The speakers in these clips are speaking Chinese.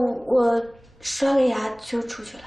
我刷个牙就出去了。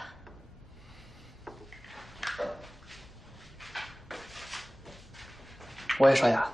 我也刷牙。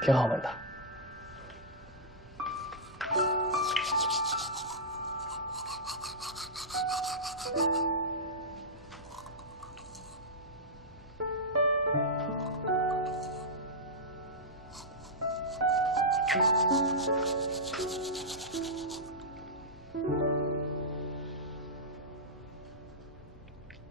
挺好闻的。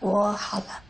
我好了。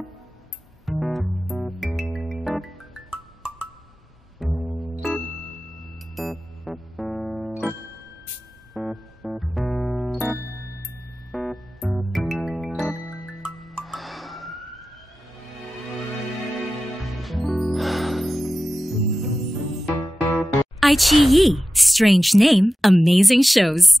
iQIYI, strange name, amazing shows.